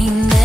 Ain't